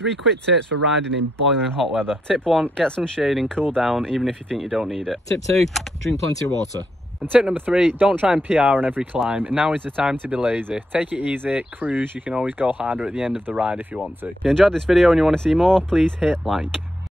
Three quick tips for riding in boiling hot weather. Tip one, get some shading, cool down, even if you think you don't need it. Tip two, drink plenty of water. And tip number three, don't try and PR on every climb. Now is the time to be lazy. Take it easy, cruise. You can always go harder at the end of the ride if you want to. If you enjoyed this video and you want to see more, please hit like.